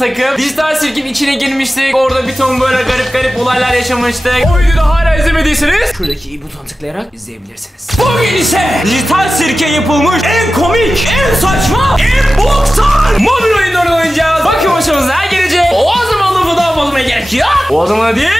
takıp dijital sirkin içine girmiştik. Orada bir ton böyle garip garip olaylar yaşamıştık. O videoda hala izlemediyseniz şuradaki i butonu tıklayarak izleyebilirsiniz. Bugün ise dijital sirke yapılmış en komik, en saçma, en boktan mobil oyunları oynayacağız. Bakın başımıza ne gelecek. O zaman lafı daha bozmaya gerek yok. O zaman değil.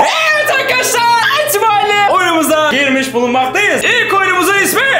Evet arkadaşlar itibariyle oyunumuza girmiş bulunmaktayız. İlk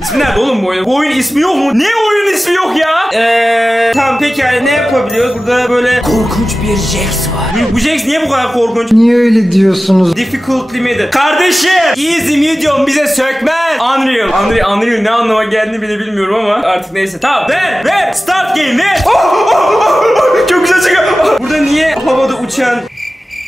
ismi. Nerede oğlum bu oyun? Bu oyun ismi yok mu? Niye oyun ismi yok ya? Eee tamam peki yani ne yapabiliyoruz? Burada böyle korkunç bir Jax var. Bu, bu Jax niye bu kadar korkunç? Niye öyle diyorsunuz? Difficult limit. Kardeşim easy medium bize sökmez. Unreal. Unreal, Unreal ne anlama geldiğini bile bilmiyorum ama artık neyse. Tamam ver ver start game ver. Oh, oh, oh, oh. Çok güzel çıkıyor. Burada niye havada uçan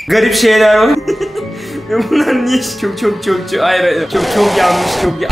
garip şeyler var? Bunlar niye çok çok çok çok hayır hayır çok çok yanlış çok ya.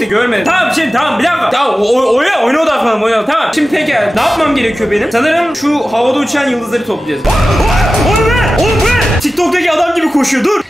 Neyse görmedim. Tamam şimdi tamam bir dakika. Tamam o, o, oyuna, odaklanalım oyuna. Tamam şimdi peki ne yapmam gerekiyor benim? Sanırım şu havada uçan yıldızları toplayacağız. Ne? Oğlum bu ne? TikTok'taki adam gibi koşuyor dur.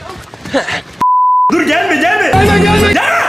dur gelme gelme. Gelme gelme. Gelme.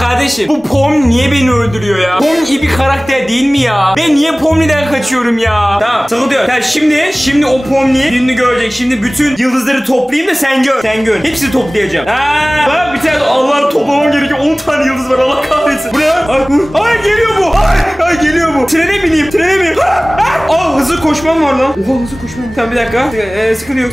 Kardeşim bu Pom niye beni öldürüyor ya? Pom iyi bir karakter değil mi ya? Ben niye Pomni'den kaçıyorum ya? Tamam sıkıntı yok. Yani şimdi şimdi o Pomni gününü görecek. Şimdi bütün yıldızları toplayayım da sen gör. Sen gör. Hepsini toplayacağım. Ha, bak bir tane Allah toplamam gerekiyor. 10 tane yıldız var Allah kahretsin. Bu ne? Ay, ay geliyor bu. Ay, ay geliyor bu. Trene bineyim. Trene bineyim. Ha, ha. Hızlı koşmam var lan. Oha hızlı koşmam. Tamam bir dakika. Ee, sıkıntı yok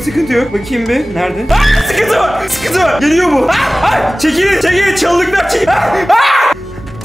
sıkıntı yok. Bakayım bir. Nerede? Aa, sıkıntı var. Sıkıntı var. Geliyor bu. Aa, ay, çekilin çekilin çalılıklar çekilin. Aa.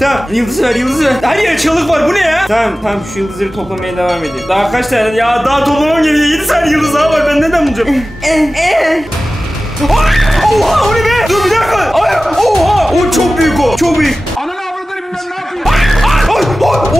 Tamam yıldız ver yıldız ver. Her yere çalık var bu ne ya? Tamam tamam şu yıldızları toplamaya devam edeyim. Daha kaç tane? Ya daha toplamam gerekiyor. 7 tane yıldız daha var ben neden bulacağım? Oha o ne be? Dur bir dakika. Ay, oha o çok büyük o. Çok büyük. Ananı avradını bilmem ne yapayım. Ay, ay,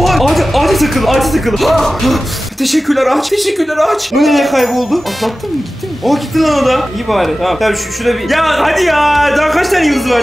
oha ağaca, ağaca takıldı ağaca takıldı. Teşekkürler ağaç teşekkürler ağaç. Bu nereye kayboldu? Atlattın mı gitti mi? Oh gitti lan o da. İyi bari tamam. Tamam şu, şurada bir. Ya hadi ya daha kaç tane yıldız var?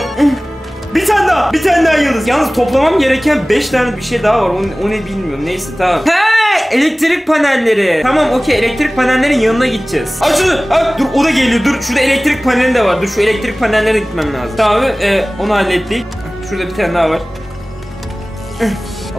Bir tane daha. Bir tane daha yıldız. Yalnız toplamam gereken 5 tane bir şey daha var. O, o ne bilmiyorum. Neyse tamam. He elektrik panelleri. Tamam okey elektrik panellerin yanına gideceğiz. Aç şunu. Ha, dur o da geliyor. Dur şurada elektrik paneli de var. Dur şu elektrik panellerine gitmem lazım. Tamam e, onu hallettik. Şurada bir tane daha var.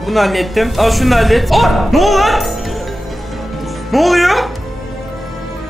Bunu hallettim. Al şunu hallet. Aa, ne oldu? Ne oluyor?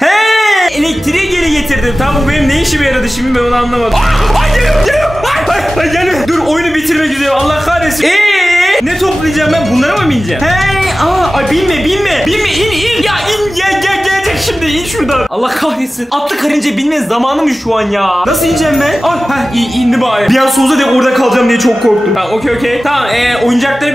He, elektriği geri getirdim. Tamam bu benim ne işime yaradı şimdi ben onu anlamadım. Aa, ay geliyor, geliyor. Ay, ay, geliyor. Dur oyunu bitirmek üzere. Allah kahretsin. Eee, ne toplayacağım ben? Bunlara mı bineceğim? He, aa, ay binme, binme. Binme, in, in. Ya in, gel, gel, gelecek şimdi. İn şuradan. Allah kahretsin. Atlı karınca binme zamanı mı şu an ya? Nasıl ineceğim ben? Ay, ha, iyi, indi bari. Bir an soğuza diye orada kalacağım diye çok korktum. Tamam, okey, okey. Tamam, ee, oyuncakları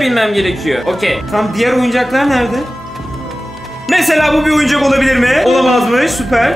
bilmem gerekiyor. Okey. Tamam, diğer oyuncaklar nerede? Mesela bu bir oyuncak olabilir mi? Olamazmış. Süper.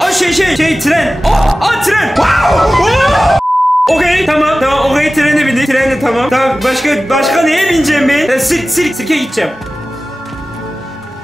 Aa şey şey şey tren. Aa, aa tren. Wow. Okey tamam tamam okey trene bindik. Tren de tamam. Tamam başka başka neye bineceğim ben? E, sirk sirk sirke gideceğim.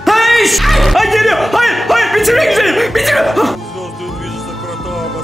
Hayır. Ay geliyor. Hayır hayır bitirmek üzereyim. Bitirmek.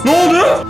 Ne oldu?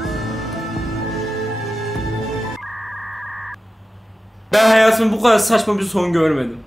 Ben hayatımda bu kadar saçma bir son görmedim.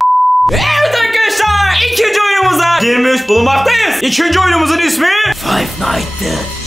Evet arkadaşlar ikinci oyunumuza girmiş bulunmaktayız. İkinci oyunumuzun ismi Five Nights.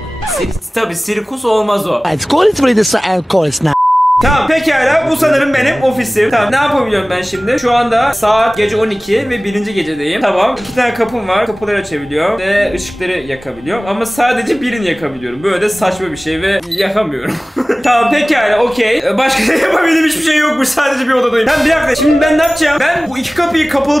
Sir- Tabi sirkus olmaz o. Let's call it ready and call now. Tamam pekala bu sanırım benim ofisim. Tamam ne yapabiliyorum ben şimdi? Şu anda saat gece 12 ve birinci gecedeyim. Tamam iki tane kapım var. Kapıları açabiliyorum ve ışıkları yakabiliyorum. Ama sadece birini yakabiliyorum. Böyle de saçma bir şey ve yakamıyorum. tamam pekala okey. Ee, Başka da yapabildiğim hiçbir şey yokmuş. Sadece bir odadayım. Tamam bir dakika şimdi ben ne yapacağım? Ben bu iki kapıyı kapalı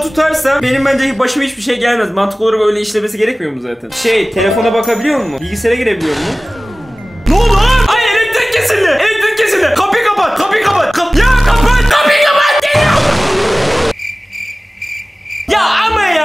tutarsam benim bence başıma hiçbir şey gelmez. Mantık olarak öyle işlemesi gerekmiyor mu zaten? Şey telefona bakabiliyor mu? Bilgisayara girebiliyor mu?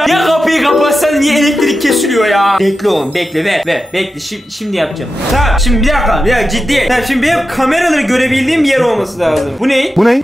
Ya. Kapıyı kapatsan niye elektrik kesiliyor ya? Bekle oğlum bekle ver ver. Bekle şimdi, şimdi yapacağım. Tamam şimdi bir dakika bir dakika ciddi. Tamam şimdi benim kameraları görebildiğim bir yer olması lazım. Bu ne? Bu ne?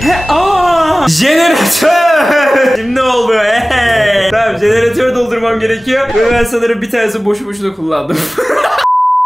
He, aa! Jeneratör! Şimdi ne oldu? Hey! Tamam jeneratör doldurmam gerekiyor. Ve ben sanırım bir tanesini boşu boşuna kullandım.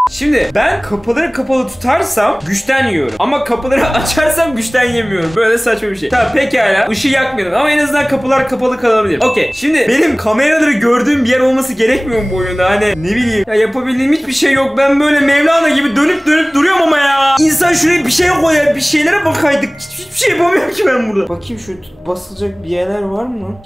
Şimdi ben kapıları kapalı tutarsam güçten yiyorum. Ama kapıları açarsam güçten yemiyorum. Böyle saçma bir şey. Tamam pekala. Işığı yakmayalım ama en azından kapılar kapalı kalabilir. Okey. Şimdi benim kameraları gördüğüm bir yer olması gerekmiyor mu bu oyunda? Hani ne bileyim. Ya yapabildiğim hiçbir şey yok. Ben böyle Mevlana gibi dönüp dönüp duruyorum ama ya. İnsan şuraya bir şey koyar. Bir şeylere bakaydık. Hiç- Hiçbir şey yapamıyorum ki ben burada. Bakayım şu basılacak bir yerler var mı?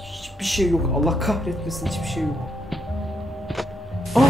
Hiçbir şey yok. Allah kahretmesin hiçbir şey yok. Ya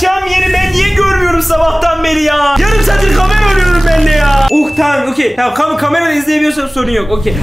bakacağım yeri ben niye görmüyorum sabahtan beri ya? Yarım saattir kamera arıyorum ben de ya. Uh tamam okey. Tamam kam kamerada izleyemiyorsam sorun yok okey.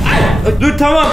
Dur tamam.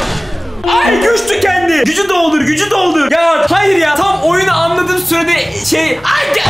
Ay güç tükendi. Gücü doldur gücü doldur. Ya hayır ya tam oyunu anladığım sürede şey. Ay ya.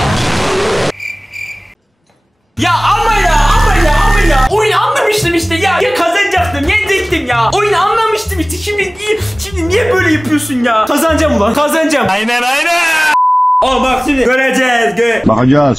Ya ama ya ama ya ama ya oyunu anlamıştım işte ya ya kazanacaktım yenecektim ya oyunu anlamıştım işte şimdi niye şimdi niye böyle yapıyorsun ya kazanacağım ulan kazanacağım aynen aynen Aa bak şimdi göreceğiz gö Bakacağız.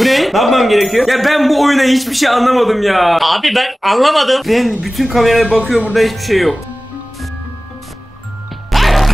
bu ne? Ne yapmam gerekiyor? Ya ben bu oyuna hiçbir şey anlamadım ya. Abi ben anlamadım. Ben bütün kameraya bakıyorum burada hiçbir şey yok.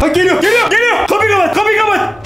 Ha geliyor, geliyor, geliyor. Kapıyı kapat, kapıyı kapat.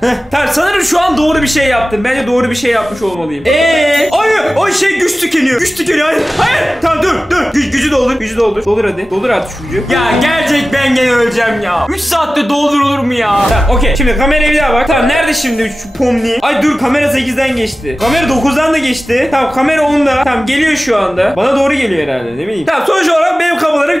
Heh, tamam sanırım şu an doğru bir şey yaptım. Bence doğru bir şey yapmış olmalıyım. Eee? Hayır, o şey güç tükeniyor. Güç tükeniyor. Hayır, hayır. Tamam dur, dur. Gü gücü doldur, gücü doldur. Doldur hadi. Doldur artık şu gücü. Ya gelecek ben gene öleceğim ya. 3 saatte doldurulur mu ya? Tamam, okey. Şimdi kameraya bir daha bak. Tamam, nerede şimdi şu pomni? Ay dur, kamera 8'den geçti. Kamera 9'dan da geçti. Tamam, kamera 10'da. Tamam, geliyor şu anda. Bana doğru geliyor herhalde, ne bileyim. Tamam, sonuç olarak benim kapılarım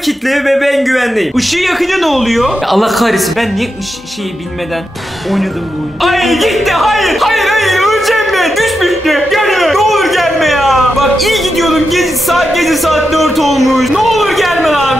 kilitli ve ben güvendeyim. Işığı yakınca ne oluyor? Ya Allah kahretsin. Ben niye şeyi bilmeden oynadım bu oyunu? Ay gitti. Hayır. Hayır hayır. Öleceğim ben. Güç bitti. Gelme. Ne olur gelme ya. Bak iyi gidiyordum. Gece saat gece saat 4 olmuş. Ne olur gelme lan.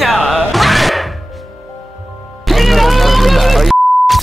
Ya.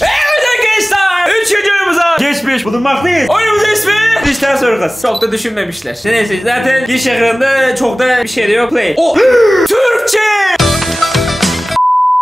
Evet arkadaşlar. Üçüncü oyunumuza geçmiş bulunmaktayız. Oyunumuzun ismi Dijital Circus. Çok da düşünmemişler. Neyse zaten giriş ekranında çok da bir şey de yok. Play. Oh. Türkçe.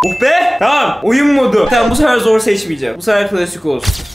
Oh be. Tamam. Oyun modu. Tamam bu sefer zor seçmeyeceğim. Bu sefer klasik olsun.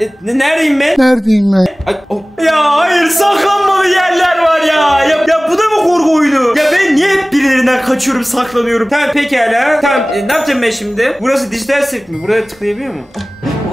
E, ne- neredeyim ben? Neredeyim ben? Ay, oh. Ya hayır saklanmalı yerler var ya. ya. Ya bu da mı korku oyunu? Ya ben niye hep birilerinden kaçıyorum saklanıyorum? Tamam pekala. Tamam e, ne yapacağım ben şimdi? Burası dijital sirk mi? Buraya tıklayabiliyor mu?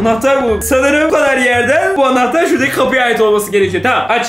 Anahtar bu. Sanırım bu kadar yerden bu anahtar şuradaki kapıya ait olması gerekiyor. Tamam aç.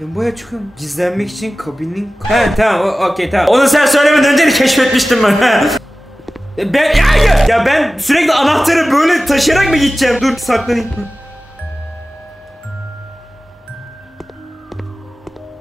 Ben buraya çıkıyorum. Gizlenmek için kabinin... He tamam okey tamam. Onu sen söylemeden önce de keşfetmiştim ben. E, Ben ya, ya, ya ben sürekli anahtarı böyle taşıyarak mı gideceğim? Dur saklanayım.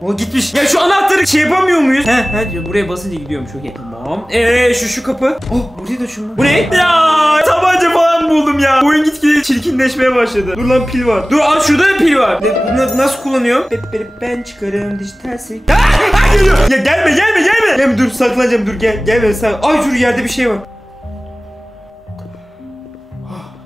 O gitmiş. Ya şu anahtarı şey yapamıyor muyuz? He he diyor buraya basınca gidiyormuş okey. Tamam. Eee şu şu kapı. Oh burada da şunu. Bu ne? Ya tabanca falan buldum ya. Oyun gitgide çirkinleşmeye başladı. Dur lan pil var. Dur al şurada da pil var. Bunu nasıl kullanıyorum? Hep beni ben çıkarım dijital sik. Ha, ha, geliyor. Ya gelme gelme gelme. Gelme dur saklanacağım dur gel. Gelme sak. Ay dur yerde bir şey var.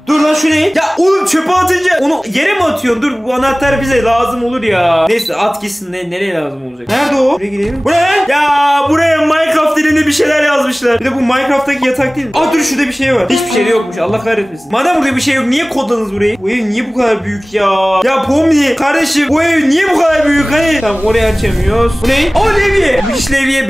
Dur lan şu ne? Ya oğlum çöpe atınca onu yere mi atıyorsun? Dur bu anahtar bize lazım olur ya. Neyse at gitsin ne, nereye lazım olacak? Nerede o? Buraya gidelim. Bu ne? Ya buraya Minecraft dilinde bir şeyler yazmışlar. Bir de bu Minecraft'taki yatak değil mi? Aa dur şurada bir şey var. Hiçbir şey yokmuş. Allah kahretmesin. Madem burada bir şey yok niye kodladınız burayı? Bu ev niye bu kadar büyük ya? Ya Pomni kardeşim bu ev niye bu kadar büyük? Hani tamam orayı açamıyoruz. Bu ne? O levye. Bu hiç levyeye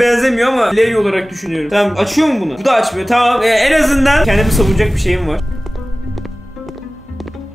benzemiyor ama levye olarak düşünüyorum. Tamam açıyor mu bunu? Bu da açmıyor. Tamam. Ee, en azından kendimi savunacak bir şeyim var.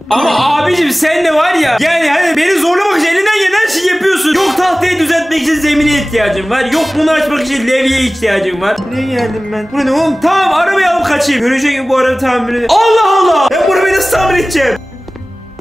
Ama abicim sen de var ya yani hani beni zorlamak için elinden gelen her şeyi yapıyorsun. Yok tahtayı düzeltmek için zemine ihtiyacım var. Yok bunu açmak için levyeye ihtiyacım var. Buraya geldim ben. Buraya ne oğlum? Tamam arabayı alıp kaçayım. Görecek bu araba tamir edeyim. Allah Allah. Ben bu arabayı nasıl tamir edeceğim?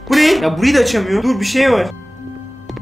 Bu ne? Ya burayı da açamıyor. Dur bir şey var.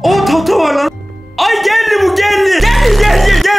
O tahta var lan. Ay geldi bu geldi. Geldi geldi. Gelme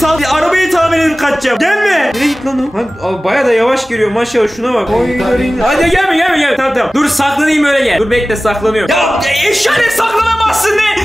dur bekle. Ta arabayı tamir edip kaçacağım. Gelme. Nereye gitti lan o? Lan, abi Baya da yavaş geliyor maşallah şuna bak. Hadi gelme gelme gelme. Tamam tamam. Dur saklanayım öyle gel. Dur bekle saklanıyorum. Ya eşyayla saklanamazsın ne?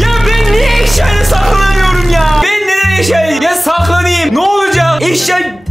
Ya ben niye eşyayla saklanamıyorum ya? Ben neden eşyayla? Ya saklanayım. Ne olacak? Eşya...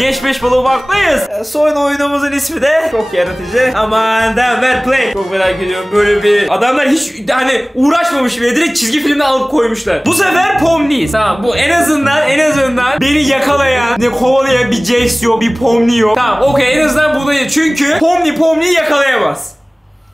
geçmiş bulunmaktayız. Ee, Son oyunumuzun ismi de çok yaratıcı. Aman tamam ver play. Çok merak ediyorum böyle bir adamlar hiç hani uğraşmamış bile direkt çizgi filmden alıp koymuşlar. Bu sefer Pomni. Tamam bu en azından en azından beni yakalayan ne kovalayan bir Jax yok bir Pomni yok. Tamam okey en azından bu da çünkü Pomni Pomni'yi yakalayamaz.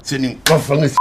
Senin kafanı s-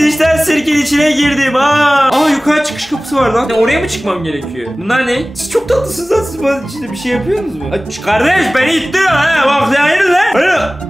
Aa dijital sirkin içine girdim ha. Aa yukarı çıkış kapısı var lan. Ya oraya mı çıkmam gerekiyor? Bunlar ne? Siz çok tatlısınız lan. Siz bana içinde bir şey yapıyorsunuz mu? Ay, kardeş beni ittiriyor ha. Bak hayır lan.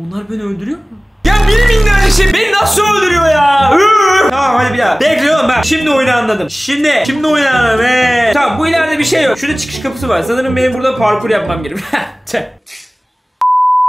Onlar beni öldürüyor mu? Ya bir minnacık şey beni nasıl öldürüyor ya? Üf! Tamam hadi bir daha. Bekle oğlum bak. Şimdi oyunu anladım. Şimdi. Şimdi oyunu anladım. Ee. Tamam bu ileride bir şey yok. Şurada çıkış kapısı var. Sanırım benim burada parkur yapmam gerekiyor.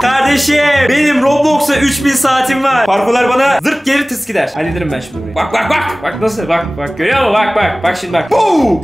Kardeşim benim Roblox'a 3000 saatim var. Parkurlar bana zırt geri tıs gider. Hallederim ben şimdi burayı. Bak bak bak. Bak nasıl bak bak görüyor musun? Bak bak. Bak şimdi bak. Boo!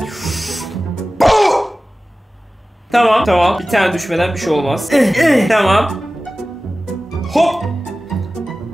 Boo! Tamam tamam. Bir tane düşmeden bir şey olmaz. tamam. Hop.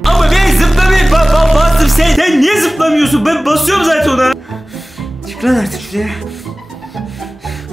Ama ben zıplamayayım. Ba ba bastım sen. Sen niye zıplamıyorsun? Ben basıyorum zaten ona. Çık lan artık şuraya.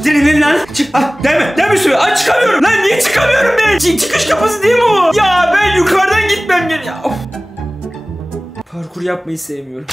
Direnin lan. Çık. Ah, deme. Deme şuraya. Ah, çıkamıyorum. Lan niye çıkamıyorum? Ç- çıkış kapısı değil mi o? Ya ben yukarıdan gitmem gerek. Ya. Parkur yapmayı sevmiyorum.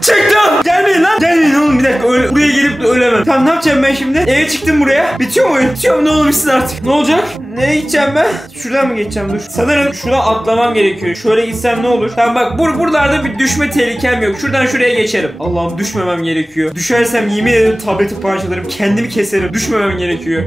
Çıktım. Gelmeyin lan. Gelmeyin oğlum bir dakika. Öyle, buraya gelip de ölemem. Tamam ne yapacağım ben şimdi? Eve çıktım buraya. Bitiyor mu oyun? Bitiyor mu? Ne olmuşsun artık? Ne olacak? Nereye gideceğim ben? Şuradan mı geçeceğim? Dur. Sanırım şuradan atlamam gerekiyor. Şöyle gitsem ne olur? Tamam bak bur buralarda bir düşme tehlikem yok. Şuradan şuraya geçerim. Allah'ım düşmemem gerekiyor. Düşersem yemin ederim tableti parçalarım. Kendimi keserim. Düşmemem gerekiyor.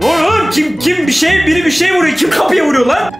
Ne oluyor oğlum? Kim, kim bir şey, biri bir şey vuruyor. Kim kapıya vuruyor lan?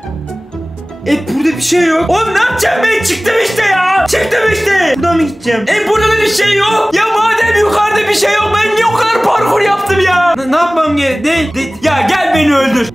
E burada bir şey yok. Oğlum ne yapacağım ben? Çıktım işte ya. Çıktım işte. Buradan mı gideceğim? E burada da bir şey yok. Ya madem yukarıda bir şey yok ben niye o kadar parkur yaptım ya? Ne, ne yapmam gerek? Ne, ne- Ya gel beni öldür.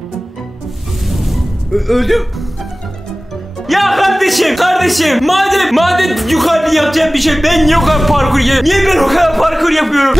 Ö- öldüm. Ya kardeşim, kardeşim, madem madem yukarıda yapacağım bir şey, ben niye o kadar parkur yapıyorum? Niye ben o kadar parkur yapıyorum?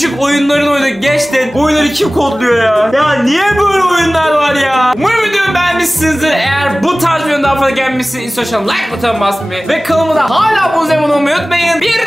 düşük oyunlarını oynadık. Geçtin. Bu oyunları kim kodluyor ya? Ya niye böyle oyunlar var ya? Umarım videomu beğenmişsinizdir. Eğer bu tarz videonun daha fazla gelmesi istiyorsanız like butonuna basmayı ve kanalıma da hala abone olmayı unutmayın. Bir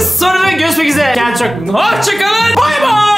sonraki görüşmek üzere. Kendinize çok hoşçakalın. Bay bay.